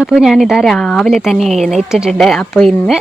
അപ്പോൾ ഞാനിതാ രാവിലെ തന്നെ എഴുന്നേറ്റിട്ടുണ്ട്. അപ്പോൾ ഇന്ന്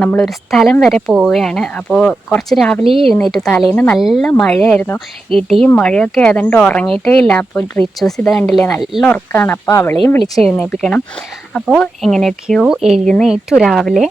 നമ്മളൊരു സ്ഥലം വരെ പോവുകയാണ്. അപ്പോൾ കുറച്ച് രാവിലെ എഴുന്നേറ്റു. തലേന്ന് നല്ല മഴയായിരുന്നു. ഇടിയും മഴയൊക്കെ ഏതാണ്ട് ഉറങ്ങിയിട്ടേ ഇല്ല. അപ്പോൾ റിച്ചൂസ് ഇത് കണ്ടില്ലേ? നല്ല ഉറക്കമാണ് അപ്പോൾ അവളെയും വിളിച്ച് എഴുന്നേൽപ്പിക്കണം അപ്പോൾ എങ്ങനെയൊക്കെയോ എഴുന്നേറ്റു രാവിലെ.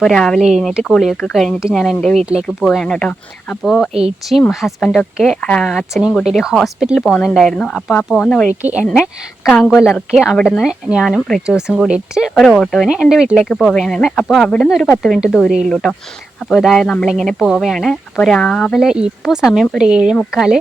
അപ്പോൾ രാവിലെ എഴുന്നേറ്റ് കുളിയൊക്കെ കഴിഞ്ഞിട്ട് ഞാൻ എന്റെ വീട്ടിലേക്ക് പോവുകയാണ് കേട്ടോ. അപ്പോൾ ഏച്ചിയും ഹസ്ബൻഡൊക്കെ അച്ഛനെയും കൂട്ടിയിട്ട് ഹോസ്പിറ്റലിൽ പോകുന്നുണ്ടായിരുന്നു. അപ്പോൾ ആ പോകുന്ന വഴിക്ക് എന്നെ കാങ്കോലിറക്കി അവിടുന്ന് ഞാനും റിച്ചൂസും കൂടിയിട്ട് ഒരു ഓട്ടോവിന് എന്റെ വീട്ടിലേക്ക് പോവുകയാണ്. അപ്പോൾ അവിടുന്ന് ഒരു പത്ത് മിനിറ്റ് ദൂരമേ ഉള്ളൂ കേട്ടോ. അപ്പോൾ ഇതായത് നമ്മളിങ്ങനെ പോവുകയാണ്. അപ്പോൾ രാവിലെ ഇപ്പോൾ സമയം ഒരു ഏഴ് മുക്കാൽ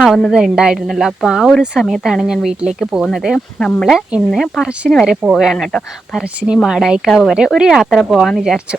ആവുന്നത് ഉണ്ടായിരുന്നല്ലോ. അപ്പോൾ ആ ഒരു സമയത്താണ് ഞാൻ വീട്ടിലേക്ക് പോകുന്നത്. നമ്മൾ ഇന്ന് പറശ്ശിനി വരെ പോവുകയാണ് കേട്ടോ. പറശ്ശിനി മാടായിക്കാവ് വരെ ഒരു യാത്ര പോകാമെന്ന് വിചാരിച്ചു.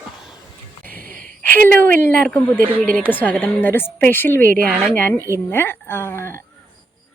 ഹലോ എല്ലാവർക്കും പുതിയൊരു വീഡിയോയിലേക്ക് സ്വാഗതം. ഇന്നൊരു സ്പെഷ്യൽ വീഡിയോ ആണ്. ഞാൻ ഇന്ന്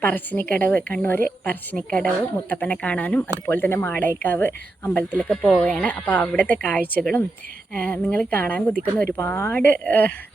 പറശ്ശിനിക്കടവ് കണ്ണൂർ പറശ്ശിനിക്കടവ് മുത്തപ്പനെ കാണാനും അതുപോലെ തന്നെ മാടായിക്കാവ് അമ്പലത്തിലൊക്കെ പോവുകയാണ്. അപ്പോൾ അവിടുത്തെ കാഴ്ചകളും നിങ്ങൾ കാണാൻ കുതിക്കുന്ന ഒരുപാട്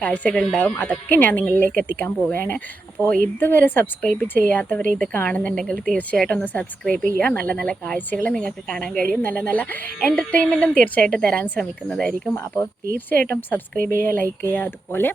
കാഴ്ചകളുണ്ടാവും. അതൊക്കെ ഞാൻ നിങ്ങളിലേക്ക് എത്തിക്കാൻ പോവുകയാണ്. അപ്പോൾ ഇതുവരെ സബ്സ്ക്രൈബ് ചെയ്യാത്തവർ ഇത് കാണുന്നുണ്ടെങ്കിൽ തീർച്ചയായിട്ടും ഒന്ന് സബ്സ്ക്രൈബ് ചെയ്യുക. നല്ല നല്ല കാഴ്ചകൾ നിങ്ങൾക്ക് കാണാൻ കഴിയും. നല്ല നല്ല എന്റർടൈൻമെന്റും തീർച്ചയായിട്ടും തരാൻ ശ്രമിക്കുന്നതായിരിക്കും. അപ്പോൾ തീർച്ചയായിട്ടും സബ്സ്ക്രൈബ് ചെയ്യുക ലൈക്ക് ചെയ്യുക അതുപോലെ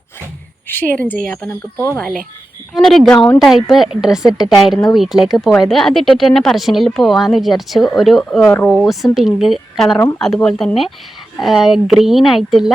ഷെയറും ചെയ്യാം. അപ്പോൾ നമുക്ക് പോവാം അല്ലേ ഞാനൊരു ഗൗൺ ടൈപ്പ് ഡ്രസ്സ് ഇട്ടിട്ടായിരുന്നു വീട്ടിലേക്ക് പോയത്. അതിട്ടിട്ട് തന്നെ പറശ്ശിനിൽ പോകാമെന്ന് വിചാരിച്ചു. ഒരു റോസും പിങ്ക് കളറും അതുപോലെ തന്നെ ഗ്രീൻ ആയിട്ടുള്ള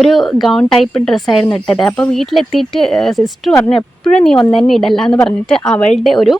ഒരു ഗൗൺ ടൈപ്പ് ഡ്രസ്സായിരുന്നു ഇട്ടത്. അപ്പോൾ വീട്ടിലെത്തിയിട്ട് സിസ്റ്റർ പറഞ്ഞു എപ്പോഴും നീ ഒന്നെന്നെ ഇടല്ല എന്ന് പറഞ്ഞിട്ട് അവളുടെ ഒരു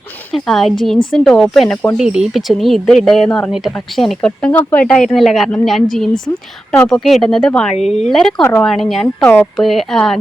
ജീൻസും ടോപ്പും എന്നെ കൊണ്ട് ഇടിയിപ്പിച്ചു. നീ ഇത് ഇടയെന്ന് പറഞ്ഞിട്ട് പക്ഷേ എനിക്ക് ഒട്ടും കംഫർട്ടായിരുന്നില്ല കാരണം ഞാൻ ജീൻസും ടോപ്പൊക്കെ ഇടുന്നത് വളരെ കുറവാണ്. ഞാൻ ടോപ്പ്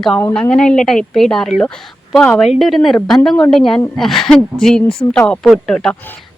ഗൗൺ അങ്ങനെയുള്ള ടൈപ്പേ ഇടാറുള്ളൂ. അപ്പോൾ അവളുടെ ഒരു നിർബന്ധം കൊണ്ട് ഞാൻ ജീൻസും ടോപ്പും ഇട്ടു കേട്ടോ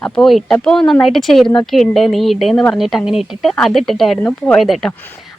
അപ്പോൾ ഇട്ടപ്പോൾ നന്നായിട്ട് ചേരുന്നൊക്കെ ഉണ്ട്. നീ ഇടേന്ന് പറഞ്ഞിട്ട് അങ്ങനെ ഇട്ടിട്ട് അത് ഇട്ടിട്ടായിരുന്നു പോയത് കേട്ടോ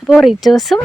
അപ്പോൾ റിച്ചേഴ്സും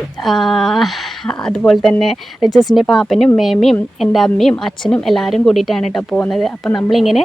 അതുപോലെ തന്നെ റിച്ചേഴ്സിന്റെ പാപ്പനും മേമയും എന്റെ അമ്മയും അച്ഛനും എല്ലാവരും കൂടിയിട്ടാണ് കേട്ടോ പോകുന്നത്. അപ്പോൾ നമ്മളിങ്ങനെ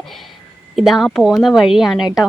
ഇതാ പോകുന്ന വഴിയാണ് കേട്ടോ.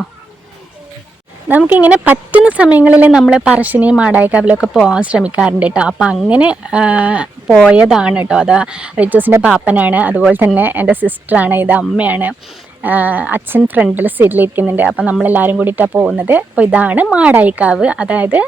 നമുക്കിങ്ങനെ പറ്റുന്ന സമയങ്ങളിൽ നമ്മൾ പറശ്ശിനെയും മാടായിക്കാവിലൊക്കെ പോകാൻ ശ്രമിക്കാറുണ്ട് കേട്ടോ. അപ്പം അങ്ങനെ പോയതാണ് കേട്ടോ. അത് റിച്ചേഴ്സിന്റെ പാപ്പനാണ് അതുപോലെ തന്നെ എന്റെ സിസ്റ്ററാണ് ഇത് അമ്മയാണ്. അച്ഛൻ ഫ്രണ്ടിൽ സീറ്റിലിരിക്കുന്നുണ്ട് അപ്പം നമ്മളെല്ലാവരും കൂടിയിട്ടാണ് പോകുന്നത്. അപ്പോൾ ഇതാണ് മാടായിക്കാവ്. അതായത്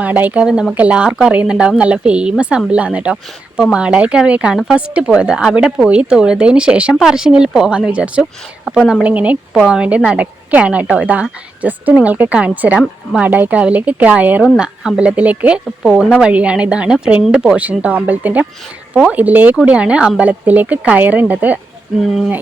മാടായിക്കാവ് നമുക്ക് എല്ലാവർക്കും അറിയുന്നുണ്ടാവും. നല്ല ഫേമസ് അമ്പലമാണ് കേട്ടോ അപ്പോൾ മാടായിക്കാവിലേക്കാണ് ഫസ്റ്റ് പോയത്. അവിടെ പോയി തൊഴുതതിന് ശേഷം പറശ്ശിനിയിൽ പോകാമെന്ന് വിചാരിച്ചു. അപ്പോൾ നമ്മളിങ്ങനെ പോകാൻ വേണ്ടി നടക്കുകയാണ് കേട്ടോ ഇതാ ജസ്റ്റ് നിങ്ങൾക്ക് കാണിച്ചു തരാം. മാടായിക്കാവിലേക്ക് കയറുന്ന അമ്പലത്തിലേക്ക് പോകുന്ന വഴിയാണ് ഇതാണ് ഫ്രണ്ട് പോർഷൻ കേട്ടോ അമ്പലത്തിന്റെ അപ്പോൾ ഇതിലേ കൂടിയാണ് അമ്പലത്തിലേക്ക് കയറേണ്ടത്.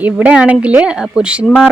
ഇവിടെയാണെങ്കിൽ പുരുഷന്മാർ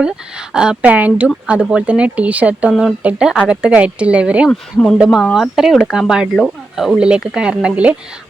പാന്റും അതുപോലെ തന്നെ ടീഷർട്ടൊന്നും ഇട്ടിട്ട് അകത്ത് കയറ്റില്ല ഇവർ മുണ്ട് മാത്രമേ എടുക്കാൻ പാടുള്ളൂ ഉള്ളിലേക്ക് കയറണമെങ്കിൽ.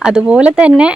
അതുപോലെ തന്നെ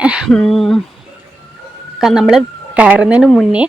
നമ്മൾ കയറുന്നതിന് മുന്നേ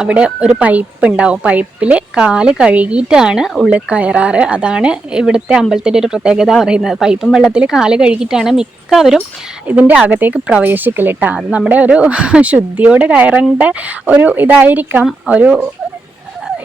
അവിടെ ഒരു പൈപ്പ് ഉണ്ടാവും. പൈപ്പിൽ കാൽ കഴുകിയിട്ടാണ് ഉള്ളിൽ കയറാറ്. അതാണ് ഇവിടുത്തെ അമ്പലത്തിന്റെ ഒരു പ്രത്യേകത പറയുന്നത്. പൈപ്പും വെള്ളത്തിൽ കാൽ കഴുകിയിട്ടാണ് മിക്കവരും ഇതിന്റെ അകത്തേക്ക് പ്രവേശിക്കൽ കേട്ടോ അത് നമ്മുടെ ഒരു ശുദ്ധിയോട് കയറേണ്ട ഒരു ഇതായിരിക്കാം. ഒരു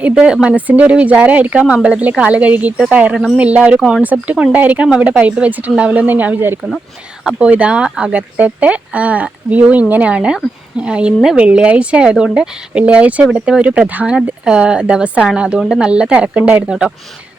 ഇത് മനസ്സിന്റെ ഒരു വിചാരമായിരിക്കാം. അമ്പലത്തിൽ കാൽ കഴുകിയിട്ട് കയറണം എന്നില്ല ഒരു കോൺസെപ്റ്റ് കൊണ്ടായിരിക്കാം അവിടെ പൈപ്പ് വെച്ചിട്ടുണ്ടാവുമല്ലോ എന്ന് ഞാൻ വിചാരിക്കുന്നു. അപ്പോൾ ഇതാ അകത്തത്തെ വ്യൂ ഇങ്ങനെയാണ്. ഇന്ന് വെള്ളിയാഴ്ച ആയതുകൊണ്ട് വെള്ളിയാഴ്ച ഇവിടുത്തെ ഒരു പ്രധാന ദിവസമാണ് അതുകൊണ്ട് നല്ല തിരക്കുണ്ടായിരുന്നു കേട്ടോ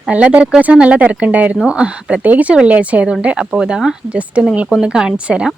നല്ല തിരക്ക് വെച്ചാൽ നല്ല തിരക്കുണ്ടായിരുന്നു. പ്രത്യേകിച്ച് വെള്ളിയാഴ്ച ആയതുകൊണ്ട്. അപ്പോൾ ഇതാ ജസ്റ്റ് നിങ്ങൾക്കൊന്ന് കാണിച്ചു തരാം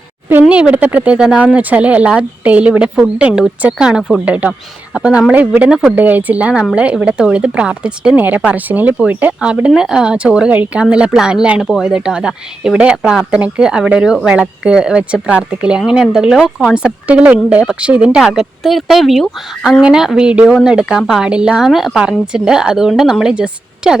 പിന്നെ ഇവിടുത്തെ പ്രത്യേകത എന്ന് വെച്ചാൽ എല്ലാ ഡേയിലും ഇവിടെ ഫുഡ് ഉണ്ട്. ഉച്ചക്കാണ് ഫുഡ് കേട്ടോ. അപ്പോൾ നമ്മൾ ഇവിടുന്ന് ഫുഡ് കഴിച്ചില്ല. നമ്മൾ ഇവിടെ തൊഴുത് പ്രാർത്ഥിച്ചിട്ട് നേരെ പറശ്ശിനിയിൽ പോയിട്ട് അവിടുന്ന് ചോറ് കഴിക്കാം എന്നുള്ള പ്ലാനിലാണ് പോയത് കേട്ടോ. അതാ ഇവിടെ പ്രാർത്ഥനയ്ക്ക് അവിടെ ഒരു വിളക്ക് വെച്ച് പ്രാർത്ഥിക്കൽ അങ്ങനെ എന്തെങ്കിലും കോൺസെപ്റ്റുകൾ ഉണ്ട്. പക്ഷേ ഇതിന്റെ അകത്തത്തെ വ്യൂ അങ്ങനെ വീഡിയോ ഒന്നും എടുക്കാൻ പാടില്ല എന്ന് പറഞ്ഞിട്ടുണ്ട്. അതുകൊണ്ട് നമ്മൾ ജസ്റ്റ് ജസ്റ്റ്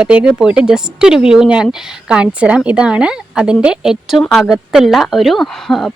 അകത്തേക്ക് പോയിട്ട് ജസ്റ്റ് ഒരു വ്യൂ ഞാൻ കാണിച്ചു തരാം ഇതാണ് അതിന്റെ ഏറ്റവും അകത്തുള്ള ഒരു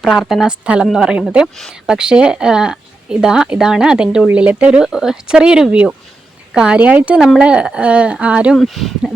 പ്രാർത്ഥനാ സ്ഥലം എന്ന് പറയുന്നത്. പക്ഷേ ഇതാ ഇതാണ് അതിന്റെ ഉള്ളിലത്തെ ഒരു ചെറിയൊരു വ്യൂ കാര്യമായിട്ട് നമ്മൾ ആരും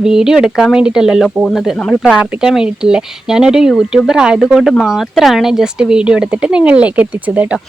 വീഡിയോ എടുക്കാൻ വേണ്ടിയിട്ടല്ലല്ലോ പോകുന്നത്. നമ്മൾ പ്രാർത്ഥിക്കാൻ വേണ്ടിയിട്ടല്ലേ. ഞാനൊരു യൂട്യൂബർ ആയതുകൊണ്ട് മാത്രമാണ് ജസ്റ്റ് വീഡിയോ എടുത്തിട്ട് നിങ്ങളിലേക്ക് എത്തിച്ചത് കേട്ടോ.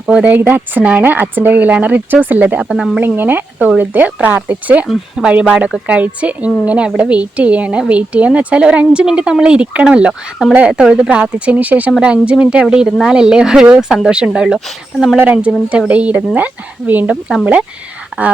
അപ്പോൾ ഇതേ ഇത് അച്ഛനാണ്. അച്ഛന്റെ കയ്യിലാണ് റിച്ചോസ് ഉള്ളത്. അപ്പോൾ നമ്മളിങ്ങനെ തൊഴുത് പ്രാർത്ഥിച്ച് വഴിപാടൊക്കെ കഴിച്ച് ഇങ്ങനെ അവിടെ വെയിറ്റ് ചെയ്യാണ്. വെയിറ്റ് ചെയ്യാന്ന് വെച്ചാൽ ഒരു അഞ്ച് മിനിറ്റ് നമ്മൾ ഇരിക്കണമല്ലോ. നമ്മൾ തൊഴുത് പ്രാർത്ഥിച്ചതിന് ശേഷം ഒരു അഞ്ച് മിനിറ്റ് അവിടെ ഇരുന്നാലല്ലേ ഒരു സന്തോഷം ഉണ്ടാവുള്ളൂ. അപ്പം നമ്മളൊരു അഞ്ച് മിനിറ്റ് അവിടെ ഇരുന്ന് വീണ്ടും നമ്മൾ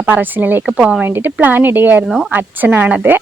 പറശ്ശിനിലേക്ക് പോകാൻ വേണ്ടിയിട്ട് പ്ലാൻ ഇടുകയായിരുന്നു. അച്ഛനാണത്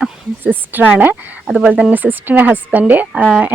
സിസ്റ്ററാണ് അതുപോലെ തന്നെ സിസ്റ്ററിന്റെ ഹസ്ബൻഡ്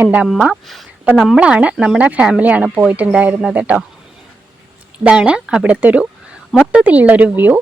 എന്റെ അമ്മ. അപ്പോൾ നമ്മളാണ് നമ്മുടെ ഫാമിലിയാണ് പോയിട്ടുണ്ടായിരുന്നത് കേട്ടോ. ഇതാണ് അവിടുത്തെ ഒരു മൊത്തത്തിലുള്ളൊരു വ്യൂ.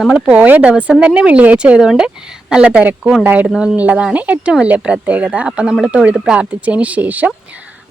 നമ്മൾ പോയ ദിവസം തന്നെ വെള്ളിയാഴ്ച ആയതുകൊണ്ട് നല്ല തിരക്കും ഉണ്ടായിരുന്നു എന്നുള്ളതാണ് ഏറ്റവും വലിയ പ്രത്യേകത. അപ്പം നമ്മൾ തൊഴുത് പ്രാർത്ഥിച്ചതിന് ശേഷം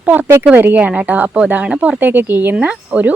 പുറത്തേക്ക് വരികയാണ് കേട്ടോ. അപ്പോൾ ഇതാണ് പുറത്തേക്ക് കീയുന്ന ഒരു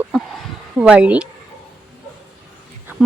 വഴി.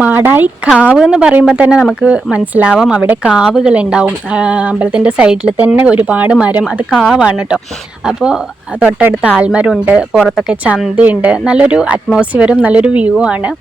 മാടായി കാവ് എന്ന് പറയുമ്പോൾ തന്നെ നമുക്ക് മനസ്സിലാവാം. അവിടെ കാവുകൾ ഉണ്ടാവും അമ്പലത്തിന്റെ സൈഡിൽ തന്നെ ഒരുപാട് മരം. അത് കാവാണ് കേട്ടോ അപ്പോൾ തൊട്ടടുത്ത് ആൽമരമുണ്ട്. പുറത്തൊക്കെ ചന്തയുണ്ട്. നല്ലൊരു അറ്റ്മോസ്ഫിയറും നല്ലൊരു വ്യൂ ആണ്.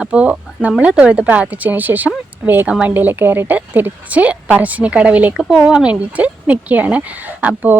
അപ്പോൾ നമ്മൾ തൊഴുത് പ്രാർത്ഥിച്ചതിന് ശേഷം വേഗം വണ്ടിയിൽ കയറിയിട്ട് തിരിച്ച് പറശ്ശിനിക്കടവിലേക്ക് പോകാൻ വേണ്ടിയിട്ട് നിൽക്കുകയാണ്. അപ്പോൾ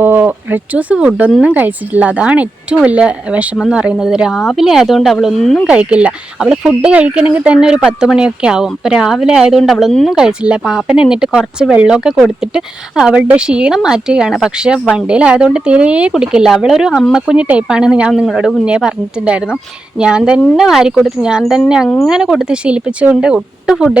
റിച്ചൂസ് ഫുഡൊന്നും കഴിച്ചിട്ടില്ല. അതാണ് ഏറ്റവും വലിയ വിഷമം എന്ന് പറയുന്നത്. രാവിലെ ആയതുകൊണ്ട് അവളൊന്നും കഴിക്കില്ല. അവൾ ഫുഡ് കഴിക്കണമെങ്കിൽ തന്നെ ഒരു പത്ത് മണിയൊക്കെ ആവും. അപ്പോൾ രാവിലെ ആയതുകൊണ്ട് അവളൊന്നും കഴിച്ചില്ല. പാപ്പൻ എന്നിട്ട് കുറച്ച് വെള്ളമൊക്കെ കൊടുത്തിട്ട് അവളുടെ ക്ഷീണം മാറ്റുകയാണ്. പക്ഷേ വണ്ടിയിലായതുകൊണ്ട് തീരെ കുടിക്കില്ല. അവളൊരു അമ്മക്കുഞ്ഞ് ടൈപ്പാണെന്ന് ഞാൻ നിങ്ങളോട് മുന്നേ പറഞ്ഞിട്ടുണ്ടായിരുന്നു. ഞാൻ തന്നെ വാരി കൊടുത്ത് ഞാൻ തന്നെ അങ്ങനെ കൊടുത്ത് ശീലിപ്പിച്ചുകൊണ്ട് ഒട്ടും ഫുഡ്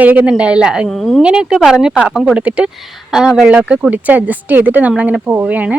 കഴിക്കുന്നുണ്ടായില്ല. ഇങ്ങനെയൊക്കെ പറഞ്ഞ് പാപ്പം കൊടുത്തിട്ട് വെള്ളമൊക്കെ കുടിച്ച് അഡ്ജസ്റ്റ് ചെയ്തിട്ട് നമ്മളങ്ങനെ പോവുകയാണ്.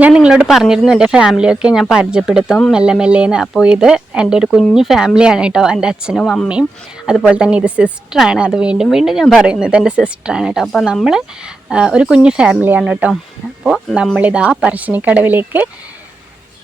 ഞാൻ നിങ്ങളോട് പറഞ്ഞിരുന്നു എന്റെ ഫാമിലിയൊക്കെ ഞാൻ പരിചയപ്പെടുത്തും മെല്ലെ മെല്ലേന്ന്. അപ്പോൾ ഇത് എന്റെ ഒരു കുഞ്ഞു ഫാമിലിയാണ് കേട്ടോ എന്റെ അച്ഛനും അമ്മയും. അതുപോലെ തന്നെ ഇത് സിസ്റ്ററാണ്. അത് വീണ്ടും വീണ്ടും ഞാൻ പറയുന്നു ഇത് എന്റെ സിസ്റ്ററാണ് കേട്ടോ. അപ്പോൾ നമ്മൾ ഒരു കുഞ്ഞു ഫാമിലിയാണ് കേട്ടോ. അപ്പോൾ നമ്മളിതാ പറശ്ശിനിക്കടവിലേക്ക്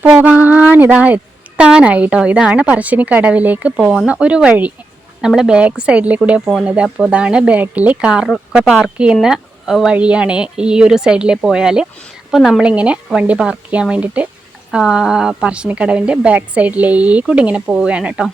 പോകാനിതാ എത്താനായിട്ടോ ഇതാണ് പറശ്ശിനിക്കടവിലേക്ക് പോകുന്ന ഒരു വഴി. നമ്മൾ ബാക്ക് സൈഡിൽ കൂടെ പോകുന്നത്. അപ്പോൾ ഇതാണ് ബാക്കിൽ കാറൊക്കെ പാർക്ക് ചെയ്യുന്ന വഴിയാണ് ഈ ഒരു സൈഡിൽ പോയാൽ അപ്പോൾ നമ്മളിങ്ങനെ വണ്ടി പാർക്ക് ചെയ്യാൻ വേണ്ടിയിട്ട് പറശ്ശിനിക്കടവിന്റെ ബാക്ക് സൈഡിലേക്കൂടി ഇങ്ങനെ പോവുകയാണ് കേട്ടോ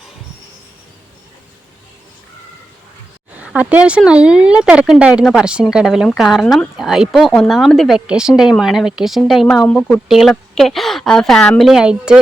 അത്യാവശ്യം നല്ല തിരക്കുണ്ടായിരുന്നു പറശ്ശിനിക്കടവിലും. കാരണം ഇപ്പോൾ ഒന്നാമത് വെക്കേഷൻ ടൈമാണ് വെക്കേഷൻ ടൈം ആകുമ്പോൾ കുട്ടികളൊക്കെ ഫാമിലി ആയിട്ട്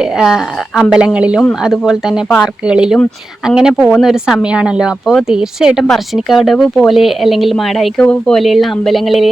അമ്പലങ്ങളിലും അതുപോലെ തന്നെ പാർക്കുകളിലും അങ്ങനെ പോകുന്ന ഒരു സമയമാണല്ലോ അപ്പോൾ തീർച്ചയായിട്ടും പറശ്ശിനിക്കടവ് പോലെ അല്ലെങ്കിൽ മാടായിക്കവ് പോലെയുള്ള അമ്പലങ്ങളിൽ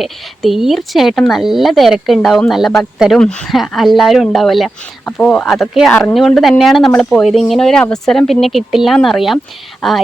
തീർച്ചയായിട്ടും നല്ല തിരക്കുണ്ടാവും നല്ല ഭക്തരും എല്ലാവരും ഉണ്ടാവുമല്ലേ? അപ്പോൾ അതൊക്കെ അറിഞ്ഞുകൊണ്ട് തന്നെയാണ് നമ്മൾ പോയത്. ഇങ്ങനെ ഒരു അവസരം പിന്നെ കിട്ടില്ല എന്നറിയാം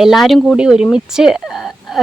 എല്ലാവരും കൂടി ഒരുമിച്ച്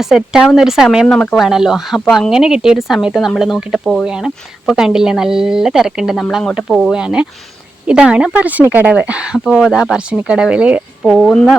സെറ്റാവുന്ന ഒരു സമയം നമുക്ക് വേണമല്ലോ. അപ്പോൾ അങ്ങനെ കിട്ടിയ ഒരു സമയത്ത് നമ്മൾ നോക്കിയിട്ട് പോവുകയാണ്. അപ്പോൾ കണ്ടില്ലേ നല്ല തിരക്കുണ്ട്. നമ്മൾ അങ്ങോട്ട് പോവുകയാണ്. ഇതാണ് പറശ്ശിനിക്കടവ്. അപ്പോൾ അതാ പറശ്ശിനിക്കടവിൽ പോകുന്ന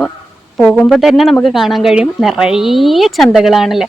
പോകുമ്പോൾ തന്നെ നമുക്ക് കാണാൻ കഴിയും നിറയെ ചന്തകളാണല്ലേ.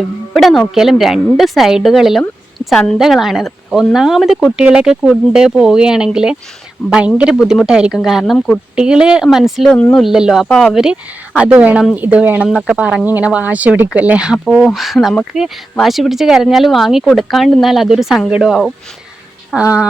എവിടെ നോക്കിയാലും രണ്ട് സൈഡുകളിലും ചന്തകളാണ്. ഒന്നാമത് കുട്ടികളെയൊക്കെ കൊണ്ട് പോവുകയാണെങ്കിൽ ഭയങ്കര ബുദ്ധിമുട്ടായിരിക്കും. കാരണം കുട്ടികൾ മനസ്സിലൊന്നുമില്ലല്ലോ. അപ്പോൾ അവർ അത് വേണം ഇത് വേണം എന്നൊക്കെ പറഞ്ഞ് ഇങ്ങനെ വാശി പിടിക്കുമല്ലേ അപ്പോൾ നമുക്ക് വാശി പിടിച്ച് കരഞ്ഞാൽ വാങ്ങി കൊടുക്കാണ്ടിരുന്നാൽ അതൊരു സങ്കടമാവും.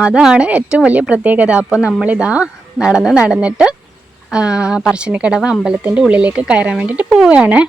അതാണ് ഏറ്റവും വലിയ പ്രത്യേകത. അപ്പോൾ നമ്മളിതാ നടന്ന് നടന്നിട്ട് പറശ്ശിനിക്കടവ് അമ്പലത്തിന്റെ ഉള്ളിലേക്ക് കയറാൻ വേണ്ടിയിട്ട് പോവുകയാണേ.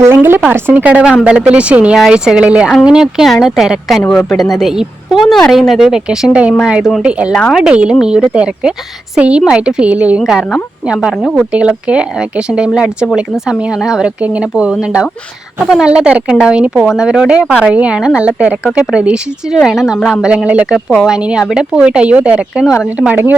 അല്ലെങ്കിൽ പറശ്ശിനിക്കടവ് അമ്പലത്തിൽ ശനിയാഴ്ചകളിൽ അങ്ങനെയൊക്കെയാണ് തിരക്ക് അനുഭവപ്പെടുന്നത്. ഇപ്പോൾ എന്ന് പറയുന്നത് വെക്കേഷൻ ടൈം ആയതുകൊണ്ട് എല്ലാ ഡേയിലും ഈ ഒരു തിരക്ക് സെയിം ആയിട്ട് ഫീൽ ചെയ്യും. കാരണം ഞാൻ പറഞ്ഞു കുട്ടികളൊക്കെ വെക്കേഷൻ ടൈമിൽ അടിച്ചു പൊളിക്കുന്ന സമയമാണ് അവരൊക്കെ ഇങ്ങനെ പോകുന്നുണ്ടാവും. അപ്പോൾ നല്ല തിരക്കുണ്ടാവും. ഇനി പോകുന്നവരോട് പറയുകയാണ് നല്ല തിരക്കൊക്കെ പ്രതീക്ഷിച്ചിട്ട് വേണം നമ്മൾ അമ്പലങ്ങളിലൊക്കെ പോകാൻ ഇനി അവിടെ പോയിട്ട് അയ്യോ തിരക്ക് എന്ന് പറഞ്ഞിട്ട് മടങ്ങി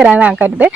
വരാനാക്കരുത്.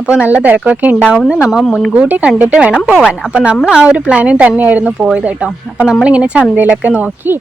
അപ്പോൾ നല്ല തിരക്കൊക്കെ ഉണ്ടാവുമെന്ന് നമ്മൾ മുൻകൂട്ടി കണ്ടിട്ട് വേണം പോകാൻ അപ്പോൾ നമ്മൾ ആ ഒരു പ്ലാനിൽ തന്നെയായിരുന്നു പോയത്. കേട്ടോ. അപ്പോൾ നമ്മളിങ്ങനെ ചന്തയിലൊക്കെ നോക്കി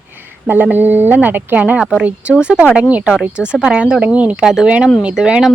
മെല്ലെ മെല്ലെ നടക്കുകയാണ് അപ്പോൾ റിച്ചൂസ് തുടങ്ങി കേട്ടോ റിച്ചൂസ് പറയാൻ തുടങ്ങി. എനിക്ക് അത് വേണം ഇത് വേണം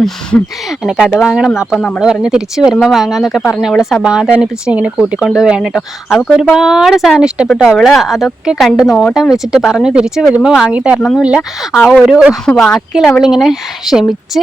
എനിക്ക് അത് വാങ്ങണം. അപ്പോൾ നമ്മൾ പറഞ്ഞ് തിരിച്ച് വരുമ്പോൾ വാങ്ങാമെന്നൊക്കെ പറഞ്ഞ് അവളെ സമാധാനിപ്പിച്ച് ഇങ്ങനെ കൂട്ടിക്കൊണ്ട് വേണം കേട്ടോ അവൾക്ക് ഒരുപാട് സാധനം ഇഷ്ടപ്പെട്ടു. അവൾ അതൊക്കെ കണ്ട് നോട്ടം വെച്ചിട്ട് പറഞ്ഞു തിരിച്ച് വരുമ്പോൾ വാങ്ങി തരണമെന്നില്ല ആ ഒരു വാക്കിൽ അവളിങ്ങനെ ക്ഷമിച്ച്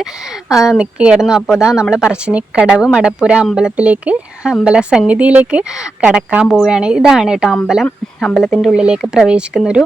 നിൽക്കുകയായിരുന്നു അപ്പോൾ ഇതാ നമ്മൾ പറശ്ശിനിക്കടവ് മടപ്പുര അമ്പലത്തിലേക്ക് അമ്പല സന്നിധിയിലേക്ക് കടക്കാൻ പോവുകയാണ്. ഇതാണ് കേട്ടോ അമ്പലം. അമ്പലത്തിന്റെ ഉള്ളിലേക്ക് പ്രവേശിക്കുന്നൊരു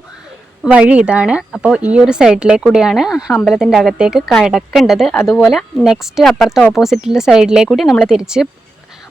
വഴി ഇതാണ്. അപ്പോൾ ഈ ഒരു സൈഡിലേക്ക് കൂടിയാണ് അമ്പലത്തിന്റെ അകത്തേക്ക് കടക്കേണ്ടത്. അതുപോലെ നെക്സ്റ്റ് അപ്പുറത്തെ ഓപ്പോസിറ്റിലെ സൈഡിലേക്ക് കൂടി നമ്മൾ തിരിച്ച്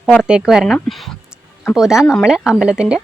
പുറത്തേക്ക് വരണം. അപ്പോൾ ഇതാ നമ്മൾ അമ്പലത്തിന്റെ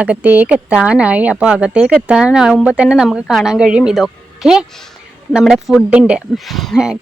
അകത്തേക്ക് എത്താനായി. അപ്പോൾ അകത്തേക്ക് എത്താനാകുമ്പോൾ തന്നെ നമുക്ക് കാണാൻ കഴിയും. ഇതൊക്കെ നമ്മുടെ ഫുഡിന്റെ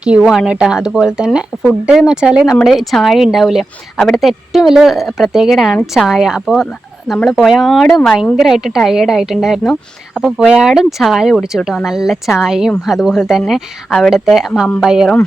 ക്യൂ ആണ് കേട്ടോ അതുപോലെ തന്നെ ഫുഡ് എന്ന് വെച്ചാൽ നമ്മുടെ ചായ ഉണ്ടാവില്ലേ അവിടുത്തെ ഏറ്റവും വലിയ പ്രത്യേകതയാണ് ചായ. അപ്പോൾ നമ്മൾ പോയാടും ഭയങ്കരമായിട്ട് ടയേർഡായിട്ടുണ്ടായിരുന്നു അപ്പോൾ പോയാടും ചായ കുടിച്ചു കേട്ടോ. നല്ല ചായയും അതുപോലെ തന്നെ അവിടുത്തെ മമ്പയറും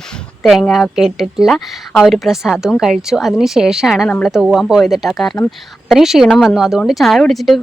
തേങ്ങ ഒക്കെ ഇട്ടിട്ടുള്ള ആ ഒരു പ്രസാദവും കഴിച്ചു. അതിന് ശേഷമാണ് നമ്മൾ തൂവാൻ പോയത് കേട്ടോ. കാരണം അത്രയും ക്ഷീണം വന്നു. അതുകൊണ്ട് ചായ കുടിച്ചിട്ട്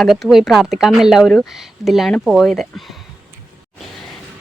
അകത്ത് പോയി പ്രാർത്ഥിക്കാം എന്നുള്ള ഒരു ഇതിലാണ് പോയത്.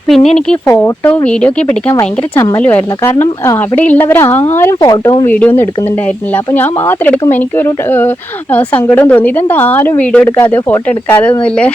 പിന്നെ എനിക്ക് ഫോട്ടോ വീഡിയോ ഒക്കെ പിടിക്കാൻ ഭയങ്കര ചമ്മലുമായിരുന്നു. കാരണം അവിടെ ഉള്ളവർ ആരും ഫോട്ടോവും വീഡിയോ ഒന്നും എടുക്കുന്നുണ്ടായിരുന്നില്ല. അപ്പോൾ ഞാൻ മാത്രം എടുക്കുമ്പോൾ എനിക്കൊരു സങ്കടം തോന്നി. ഇതെന്താ ആരും വീഡിയോ എടുക്കാതെ ഫോട്ടോ എടുക്കാതെ എന്നുള്ള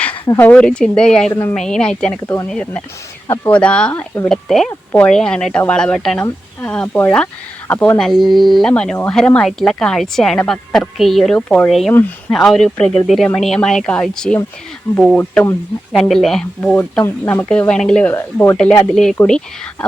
ഒരു ചിന്തയായിരുന്നു മെയിനായിട്ട് എനിക്ക് തോന്നിയിരുന്നത്. അപ്പോൾ അതാ ഇവിടുത്തെ പുഴയാണ് കേട്ടോ വളപട്ടണം. പുഴ. അപ്പോൾ നല്ല മനോഹരമായിട്ടുള്ള കാഴ്ചയാണ് ഭക്തർക്ക് ഈ ഒരു പുഴയും ആ ഒരു പ്രകൃതി രമണീയമായ കാഴ്ചയും ബോട്ടും കണ്ടില്ലേ? ബോട്ടും നമുക്ക് വേണമെങ്കിൽ ബോട്ടിൽ അതിലേ കൂടി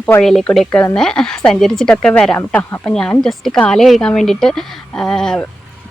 പുഴയിലേ കൂടിയൊക്കെ ഒന്ന് സഞ്ചരിച്ചിട്ടൊക്കെ വരാം കേട്ടോ അപ്പം ഞാൻ ജസ്റ്റ് കാൽ കഴുകാൻ വേണ്ടിയിട്ട്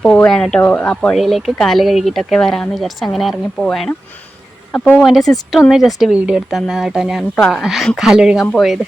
പോവുകയാണ് കേട്ടോ ആ പുഴയിലേക്ക് കാൽ കഴുകിയിട്ടൊക്കെ വരാമെന്ന് വിചാരിച്ച് അങ്ങനെ ഇറങ്ങി പോവുകയാണ്. അപ്പോൾ എന്റെ സിസ്റ്റർ ഒന്ന് ജസ്റ്റ് വീഡിയോ എടുത്തു തന്നതാണ് കേട്ടോ ഞാൻ കാലൊഴുകാൻ കാൽ പോയത്.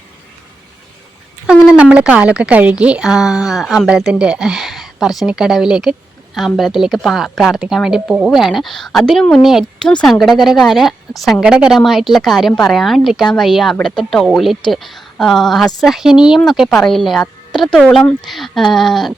അങ്ങനെ നമ്മൾ കാലൊക്കെ കഴുകി അമ്പലത്തിന്റെ പറശ്ശിനിക്കടവിലേക്ക് അമ്പലത്തിലേക്ക് പ്രാർത്ഥിക്കാൻ വേണ്ടി പോവുകയാണ്. അതിനു മുന്നേ ഏറ്റവും സങ്കടകരകാര സങ്കടകരമായിട്ടുള്ള കാര്യം പറയാണ്ടിരിക്കാൻ വയ്യ. അവിടുത്തെ ടോയ്ലറ്റ് അസഹനീയം എന്നൊക്കെ പറയില്ലേ? അത്രത്തോളം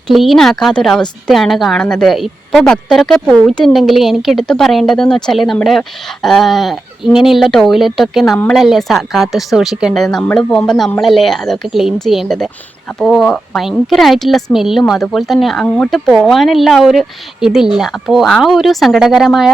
ക്ലീൻ ആക്കാത്തൊരവസ്ഥയാണ് കാണുന്നത്. ഇപ്പോൾ ഭക്തരൊക്കെ പോയിട്ടുണ്ടെങ്കിൽ എനിക്ക് എടുത്ത് പറയേണ്ടതെന്ന് വെച്ചാൽ നമ്മുടെ ഇങ്ങനെയുള്ള ടോയ്ലറ്റൊക്കെ നമ്മളല്ലേ കാത്തു സൂക്ഷിക്കേണ്ടത്. നമ്മൾ പോകുമ്പോൾ നമ്മളല്ലേ അതൊക്കെ ക്ലീൻ ചെയ്യേണ്ടത്. അപ്പോൾ ഭയങ്കരമായിട്ടുള്ള സ്മെല്ലും അതുപോലെ തന്നെ അങ്ങോട്ട് പോകാനുള്ള ആ ഒരു ഇതില്ല. അപ്പോൾ ആ ഒരു സങ്കടകരമായ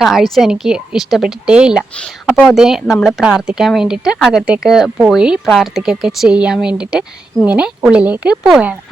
കാഴ്ച എനിക്ക് ഇഷ്ടപ്പെട്ടിട്ടേ ഇല്ല. അപ്പോൾ അതേ നമ്മൾ പ്രാർത്ഥിക്കാൻ വേണ്ടിയിട്ട് അകത്തേക്ക് പോയി പ്രാർത്ഥിക്കുകയൊക്കെ ചെയ്യാൻ വേണ്ടിയിട്ട് ഇങ്ങനെ ഉള്ളിലേക്ക് പോവുകയാണ്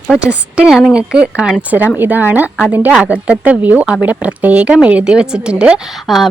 അപ്പോൾ ജസ്റ്റ് ഞാൻ നിങ്ങൾക്ക് കാണിച്ചു തരാം. ഇതാണ് അതിന്റെ അകത്തത്തെ വ്യൂ അവിടെ പ്രത്യേകം എഴുതി വെച്ചിട്ടുണ്ട്.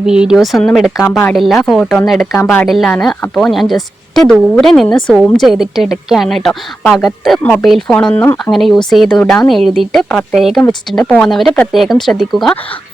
വീഡിയോസ് ഒന്നും എടുക്കാൻ പാടില്ല ഫോട്ടോ ഒന്നും എടുക്കാൻ പാടില്ല എന്ന്. അപ്പോൾ ഞാൻ ജസ്റ്റ് ദൂരെ നിന്ന് സൂം ചെയ്തിട്ട് എടുക്കുകയാണ് കേട്ടോ. അപ്പോൾ അകത്ത് മൊബൈൽ ഫോണൊന്നും അങ്ങനെ യൂസ് ചെയ്തുവിടാന്ന് എഴുതിയിട്ട് പ്രത്യേകം വെച്ചിട്ടുണ്ട്. പോകുന്നവർ പ്രത്യേകം ശ്രദ്ധിക്കുക.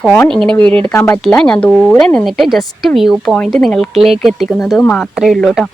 ഫോൺ ഇങ്ങനെ വീഡിയോ എടുക്കാൻ പറ്റില്ല. ഞാൻ ദൂരെ നിന്നിട്ട് ജസ്റ്റ് വ്യൂ പോയിന്റ് നിങ്ങളിലേക്ക് എത്തിക്കുന്നത് മാത്രമേ ഉള്ളൂ കേട്ടോ.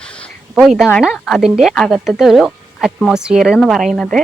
അപ്പോൾ ഇതാണ് അതിന്റെ അകത്തത്തെ ഒരു അറ്റ്മോസ്ഫിയർ എന്ന് പറയുന്നത്.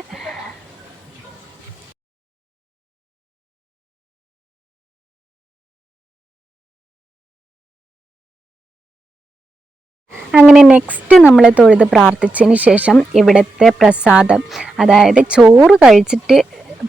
അങ്ങനെ നെക്സ്റ്റ് നമ്മൾ തൊഴുത് പ്രാർത്ഥിച്ചതിന് ശേഷം ഇവിടുത്തെ പ്രസാദം അതായത് ചോറ് കഴിച്ചിട്ട്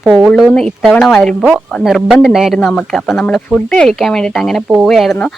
പോളൂ എന്ന് ഇത്തവണ വരുമ്പോൾ നിർബന്ധമുണ്ടായിരുന്നു നമുക്ക്. അപ്പോൾ നമ്മൾ ഫുഡ് കഴിക്കാൻ വേണ്ടിയിട്ട് അങ്ങനെ പോവുകയായിരുന്നു.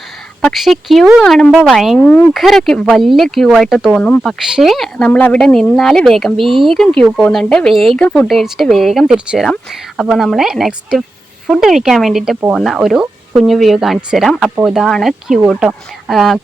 പക്ഷേ ക്യൂ കാണുമ്പോൾ ഭയങ്കര വലിയ ക്യൂ ആയിട്ട് തോന്നും. പക്ഷേ നമ്മൾ അവിടെ നിന്നാൽ വേഗം വേഗം ക്യൂ പോകുന്നുണ്ട്. വേഗം ഫുഡ് കഴിച്ചിട്ട് വേഗം തിരിച്ചു വരാം. അപ്പോൾ നമ്മൾ നെക്സ്റ്റ് ഫുഡ് കഴിക്കാൻ വേണ്ടിയിട്ട് പോകുന്ന ഒരു കുഞ്ഞു വ്യൂ കാണിച്ചു തരാം. അപ്പോൾ ഇതാണ് ക്യൂ കേട്ടോ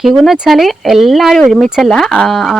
ക്യൂ എന്ന് വെച്ചാൽ എല്ലാവരും ഒരുമിച്ചല്ല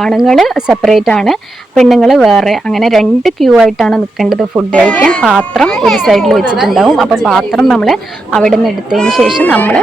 ആണുങ്ങൾ സെപ്പറേറ്റ് ആണ് പെണ്ണുങ്ങൾ വേറെ. അങ്ങനെ രണ്ട് ക്യൂ ആയിട്ടാണ് നിൽക്കേണ്ടത് ഫുഡ് കഴിക്കാൻ. പാത്രം ഒരു സൈഡിൽ വെച്ചിട്ടുണ്ടാവും. അപ്പോൾ പാത്രം നമ്മൾ അവിടെ നിന്ന് എടുത്തതിന് ശേഷം നമ്മൾ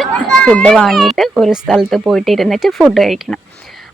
ഫുഡ് വാങ്ങിയിട്ട് ഒരു സ്ഥലത്ത് പോയിട്ട് ഇരുന്നിട്ട് ഫുഡ് കഴിക്കണം.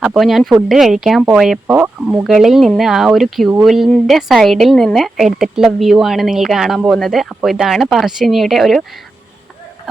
അപ്പോൾ ഞാൻ ഫുഡ് കഴിക്കാൻ പോയപ്പോൾ മുകളിൽ നിന്ന് ആ ഒരു ക്യൂവിന്റെ സൈഡിൽ നിന്ന് എടുത്തിട്ടുള്ള വ്യൂ ആണ് നിങ്ങൾ കാണാൻ പോകുന്നത്. അപ്പോൾ ഇതാണ് പറശ്ശിനിയുടെ ഒരു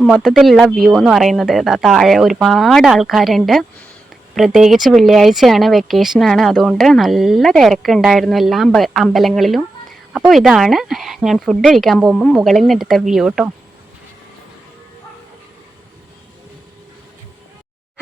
മൊത്തത്തിലുള്ള വ്യൂ എന്ന് പറയുന്നത് താഴെ ഒരുപാട് ആൾക്കാരുണ്ട്. പ്രത്യേകിച്ച് വെള്ളിയാഴ്ചയാണ് വെക്കേഷനാണ് അതുകൊണ്ട് നല്ല തിരക്കുണ്ടായിരുന്നു എല്ലാ അമ്പ- അമ്പലങ്ങളിലും. അപ്പോൾ ഇതാണ് ഞാൻ ഫുഡ് കഴിക്കാൻ പോകുമ്പോൾ മുകളിൽ നിന്ന് എടുത്ത വ്യൂ കേട്ടോ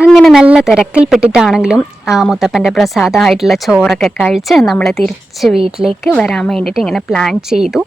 അങ്ങനെ നല്ല തിരക്കിൽപ്പെട്ടിട്ടാണെങ്കിലും മുത്തപ്പന്റെ പ്രസാദമായിട്ടുള്ള ചോറൊക്കെ കഴിച്ച് നമ്മൾ തിരിച്ച് വീട്ടിലേക്ക് വരാൻ വേണ്ടിയിട്ട് ഇങ്ങനെ പ്ലാൻ ചെയ്തു.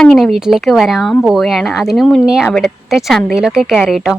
അങ്ങനെ വീട്ടിലേക്ക് വരാൻ പോവുകയാണ്. അതിനു മുന്നേ അവിടുത്തെ ചന്തയിലൊക്കെ കയറിയിട്ടോ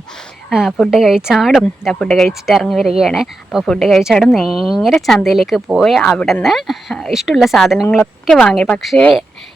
ഫുഡ് കഴിച്ചാടും. ഫുഡ് കഴിച്ചിട്ട് ഇറങ്ങി വരികയാണ്. അപ്പോൾ ഫുഡ് കഴിച്ചാടും നേരെ ചന്തയിലേക്ക് പോയി അവിടെ നിന്ന് ഇഷ്ടമുള്ള സാധനങ്ങളൊക്കെ വാങ്ങി. പക്ഷേ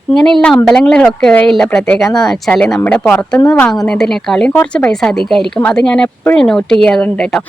ഇങ്ങനെയുള്ള അമ്പലങ്ങളിലൊക്കെ ഉള്ള പ്രത്യേകത എന്ന് വെച്ചാൽ നമ്മുടെ പുറത്തുനിന്ന് വാങ്ങുന്നതിനേക്കാളും കുറച്ച് പൈസ അധികമായിരിക്കും. അത് ഞാൻ എപ്പോഴും നോട്ട് ചെയ്യാറുണ്ട് കേട്ടോ.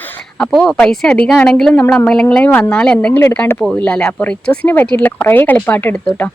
അപ്പോൾ പൈസ അധികമാണെങ്കിലും നമ്മൾ അമ്മയിലെങ്കിലും വന്നാൽ എന്തെങ്കിലും എടുക്കാണ്ട് പോവില്ലല്ലോ? അപ്പോൾ റിച്ചൂസിനെ പറ്റിയിട്ടുള്ള കുറേ കളിപ്പാട്ട് എടുത്തു കേട്ടോ.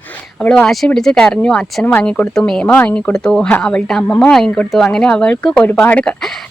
അവൾ വാശി പിടിച്ച് കരഞ്ഞു അച്ഛനും വാങ്ങിക്കൊടുത്തു മേമ വാങ്ങിക്കൊടുത്തു അവളുടെ അമ്മമ്മ വാങ്ങിക്കൊടുത്തു അങ്ങനെ അവൾക്ക് ഒരുപാട്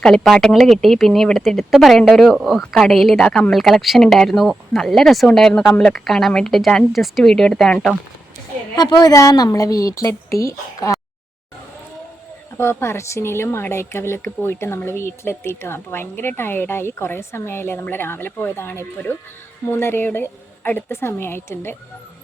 കളിപ്പാട്ടങ്ങൾ കിട്ടി. പിന്നെ ഇവിടുത്തെ എടുത്ത് പറയേണ്ട ഒരു കടയിൽ ഇതാ കമ്മൽ കളക്ഷൻ ഉണ്ടായിരുന്നു. നല്ല രസമുണ്ടായിരുന്നു കമ്മലൊക്കെ കാണാൻ വേണ്ടിയിട്ട്. ഞാൻ ജസ്റ്റ് വീഡിയോ എടുത്താണ് കേട്ടോ. അപ്പോൾ ഇതാ നമ്മളെ വീട്ടിലെത്തി. അപ്പോൾ പറശ്ശിനിയിലും മാടായിക്കവിലൊക്കെ പോയിട്ട് നമ്മൾ വീട്ടിലെത്തിയിട്ട് അപ്പോൾ ഭയങ്കര ടയേർഡായി കുറേ സമയമായില്ലേ നമ്മൾ രാവിലെ പോയതാണ്. ഇപ്പോൾ ഒരു മൂന്നരയുടെ അടുത്ത സമയമായിട്ടുണ്ട്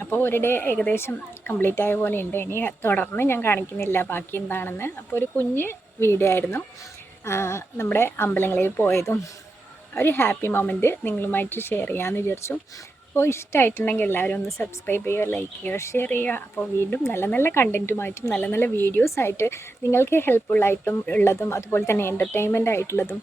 അപ്പോൾ ഒരു ഡേ ഏകദേശം കംപ്ലീറ്റ് ആയ പോലെ ഉണ്ട് ഇനി തുടർന്ന് ഞാൻ കാണിക്കുന്നില്ല ബാക്കി എന്താണെന്ന്. അപ്പോൾ ഒരു കുഞ്ഞ് വീഡിയോ ആയിരുന്നു നമ്മുടെ അമ്പലങ്ങളിൽ പോയതും ഒരു ഹാപ്പി മൊമെന്റ് നിങ്ങളുമായിട്ട് ഷെയർ ചെയ്യാമെന്ന് വിചാരിച്ചു. അപ്പോൾ ഇഷ്ടമായിട്ടുണ്ടെങ്കിൽ എല്ലാവരും ഒന്ന് സബ്സ്ക്രൈബ് ചെയ്യുക ലൈക്ക് ചെയ്യുക ഷെയർ ചെയ്യുക. അപ്പോൾ വീണ്ടും നല്ല നല്ല കണ്ടന്റുമായിട്ടും നല്ല നല്ല വീഡിയോസായിട്ട് നിങ്ങൾക്ക് ഹെൽപ്ഫുള്ളായിട്ടും ഉള്ളതും അതുപോലെ തന്നെ എന്റർടൈൻമെന്റ് ആയിട്ടുള്ളതും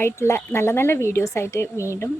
ആയിട്ടുള്ള നല്ല നല്ല വീഡിയോസായിട്ട് വീണ്ടും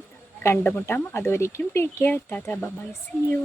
കണ്ടുമുട്ടാം. അതുവരേക്കും take care tata bye see you